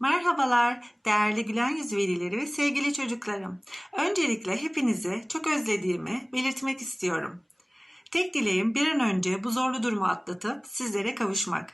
Merhabalar değerli gülen yüz velileri ve sevgili çocuklarım. Öncelikle hepinizi çok özlediğimi belirtmek istiyorum. Tek dileğim bir an önce bu zorlu durumu atlatıp sizlere kavuşmak.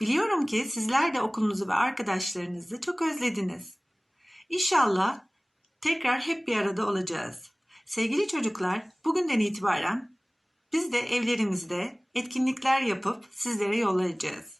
Biliyorum ki sizler de okulunuzu ve arkadaşlarınızı çok özlediniz. İnşallah tekrar hep bir arada olacağız. Sevgili çocuklar, bugünden itibaren biz de evlerimizde etkinlikler yapıp sizlere yollayacağız.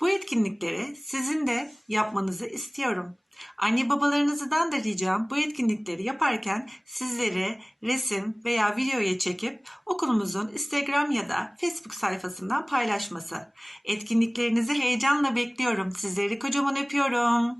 Bu etkinlikleri sizin de yapmanızı istiyorum. Anne babalarınızdan da ricam bu etkinlikleri yaparken sizlere resim veya videoya çekip okulumuzun Instagram ya da Facebook sayfasından paylaşması. Etkinliklerinizi heyecanla bekliyorum. Sizleri kocaman öpüyorum.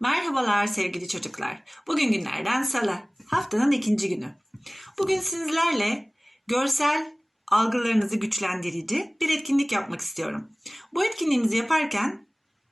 Merhabalar sevgili çocuklar. Bugün günlerden salı. Haftanın ikinci günü. Bugün sizlerle görsel algılarınızı güçlendirici bir etkinlik yapmak istiyorum. Bu etkinliğimizi yaparken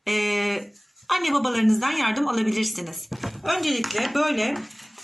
eee, anne babalarınızdan yardım alabilirsiniz. Öncelikle böyle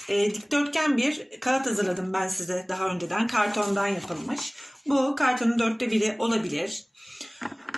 e, dikdörtgen bir kağıt hazırladım ben size daha önceden. Kartondan yapılmış. Bu kartonun dörtte biri olabilir.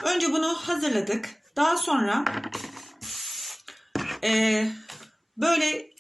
Önce bunu hazırladık. Daha sonra e, böyle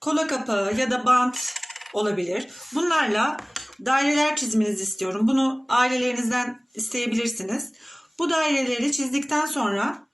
kola kapağı ya da bant olabilir. Bunlarla daireler çizmenizi istiyorum. Bunu ailelerinizden isteyebilirsiniz. Bu daireleri çizdikten sonra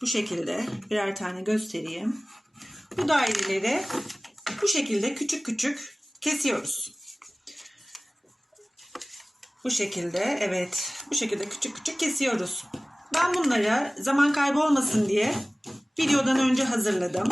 bu şekilde birer tane göstereyim. Bu daireleri bu şekilde küçük küçük kesiyoruz. Bu şekilde evet bu şekilde küçük küçük kesiyoruz. Ben bunları zaman kaybı olmasın diye videodan önce hazırladım.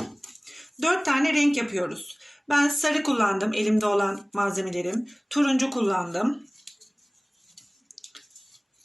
4 tane renk yapıyoruz. Ben sarı kullandım elimde olan malzemelerim. Turuncu kullandım.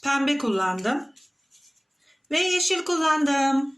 Pembe kullandım. Ve yeşil kullandım.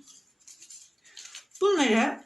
Bunları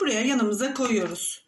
buraya yanımıza koyuyoruz.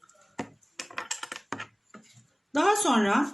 Daha sonra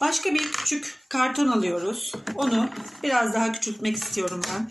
başka bir küçük karton alıyoruz. Onu biraz daha küçültmek istiyorum ben.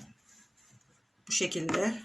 Bu şekilde.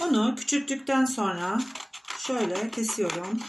Onu küçülttükten sonra şöyle kesiyorum.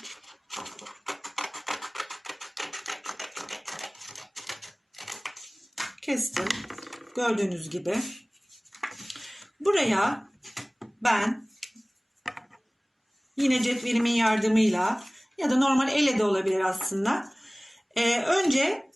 Kestim. Gördüğünüz gibi. Buraya ben yine cetvelimin yardımıyla ya da normal elle de olabilir aslında. Ee, önce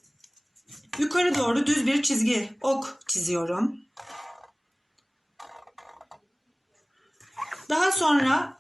yukarı doğru düz bir çizgi ok çiziyorum. Daha sonra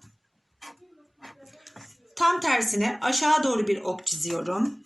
tam tersine aşağı doğru bir ok çiziyorum.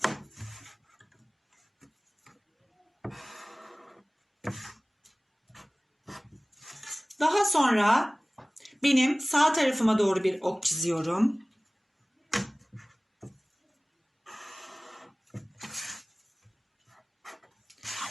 Daha sonra benim sağ tarafıma doğru bir ok çiziyorum.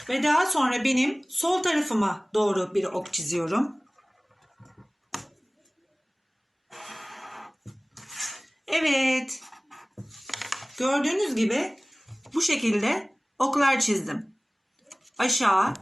Ve daha sonra benim sol tarafıma doğru bir ok çiziyorum. Evet. Gördüğünüz gibi bu şekilde oklar çizdim. Aşağı,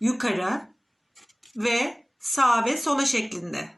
yukarı ve sağa ve sola şeklinde.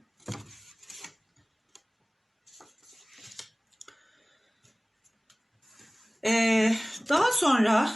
Ee, daha sonra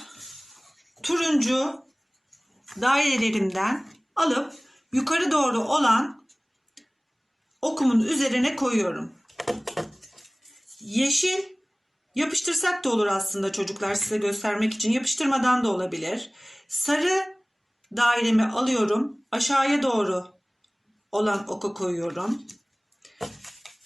turuncu dairelerimden alıp yukarı doğru olan okumun üzerine koyuyorum. Yeşil yapıştırsak da olur aslında çocuklar size göstermek için. Yapıştırmadan da olabilir. Sarı dairemi alıyorum. Aşağıya doğru olan oku koyuyorum.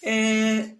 Ee,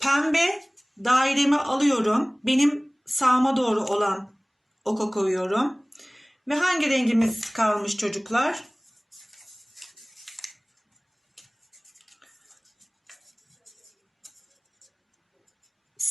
pembe dairemi alıyorum. Benim sağıma doğru olan oku koyuyorum. Ve hangi rengimiz kalmış çocuklar?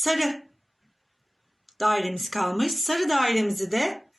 Sarı dairemiz kalmış. Sarı dairemizi de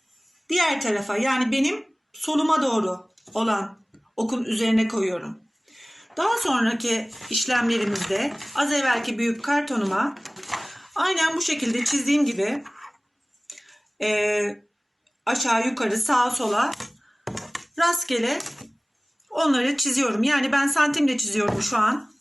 diğer tarafa yani benim soluma doğru olan okun üzerine koyuyorum. Daha sonraki işlemlerimizde az evvelki büyük kartonuma aynen bu şekilde çizdiğim gibi e, aşağı yukarı sağa sola rastgele onları çiziyorum. Yani ben santimle çiziyorum şu an.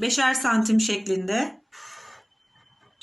Beşer santim şeklinde.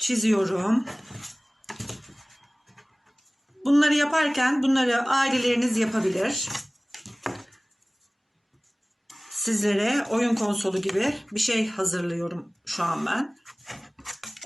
Çiziyorum. Bunları yaparken bunları aileleriniz yapabilir. Sizlere oyun konsolu gibi bir şey hazırlıyorum şu an ben.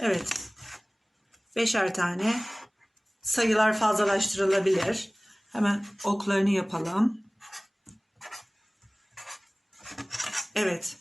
Evet. Beşer tane sayılar fazlalaştırılabilir. Hemen oklarını yapalım. Evet.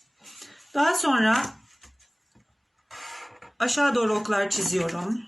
Daha sonra aşağı doğru oklar çiziyorum.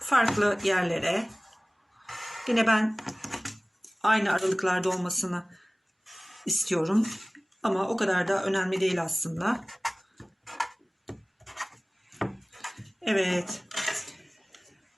Farklı yerlere. Yine ben aynı aralıklarda olmasını istiyorum. Ama o kadar da önemli değil aslında. Evet.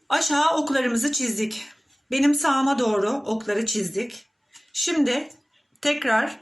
Aşağı oklarımızı çizdik. Benim sağıma doğru okları çizdik. Şimdi tekrar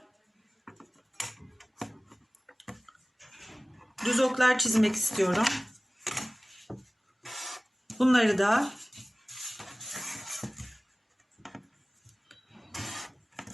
düz oklar çizmek istiyorum. Bunları da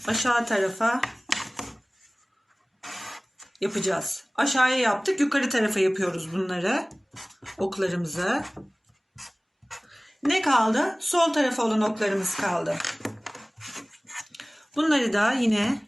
aşağı tarafa yapacağız. Aşağıya yaptık. Yukarı tarafa yapıyoruz bunları. Oklarımızı. Ne kaldı? Sol tarafa olan oklarımız kaldı. Bunları da yine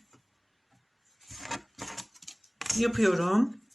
yapıyorum.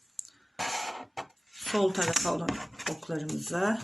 Sol tarafa olan oklarımızı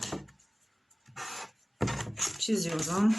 çiziyorum.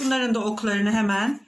Bunların da oklarını hemen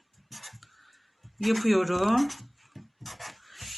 yapıyorum.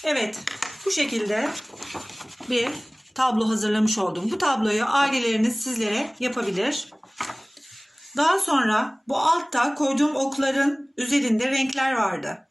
Evet, bu şekilde bir tablo hazırlamış oldum. Bu tabloyu aileleriniz sizlere yapabilir. Daha sonra bu altta koyduğum okların üzerinde renkler vardı.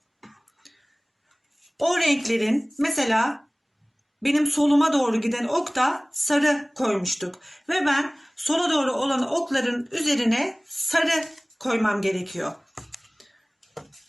O renklerin mesela benim soluma doğru giden okta sarı koymuştuk. Ve ben sola doğru olan okların üzerine sarı koymam gerekiyor.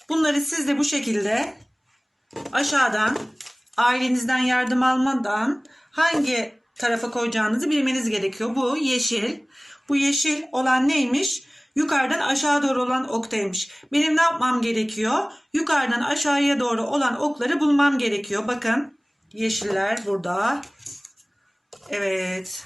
Bunları siz de bu şekilde aşağıdan ailenizden yardım almadan hangi tarafa koyacağınızı bilmeniz gerekiyor. Bu yeşil. Bu yeşil olan neymiş? Yukarıdan aşağı doğru olan oktaymış. Benim ne yapmam gerekiyor? Yukarıdan aşağıya doğru olan okları bulmam gerekiyor. Bakın yeşiller burada. Evet.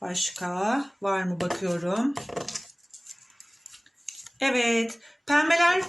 Başka var mı bakıyorum. Evet. Pembeler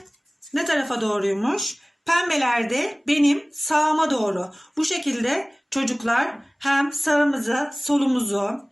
ne tarafa doğruymuş? Pembeler de benim sağıma doğru. Bu şekilde çocuklar hem sağımızı solumuzu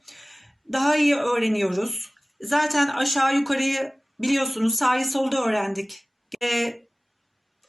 daha iyi öğreniyoruz. Zaten aşağı yukarıyı biliyorsunuz sağı solda öğrendik. Ee,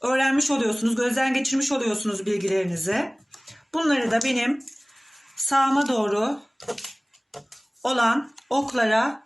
öğrenmiş oluyorsunuz, gözden geçirmiş oluyorsunuz bilgilerinizi. Bunları da benim sağıma doğru olan oklara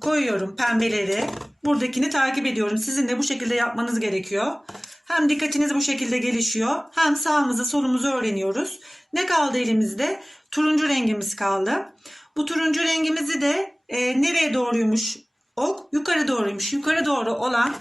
koyuyorum pembeleri. Buradakini takip ediyorum. Sizin de bu şekilde yapmanız gerekiyor. Hem dikkatiniz bu şekilde gelişiyor. Hem sağımızı solumuzu öğreniyoruz. Ne kaldı elimizde? Turuncu rengimiz kaldı. Bu turuncu rengimizi de e, nereye doğruymuş ok? Yukarı doğruymuş. Yukarı doğru olan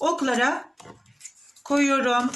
oklara koyuyorum.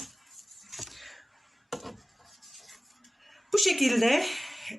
Bu şekilde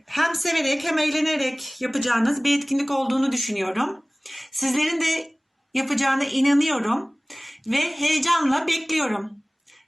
hem severek hem eğlenerek yapacağınız bir etkinlik olduğunu düşünüyorum. Sizlerin de yapacağına inanıyorum ve heyecanla bekliyorum.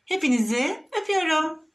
Hepinizi öpüyorum.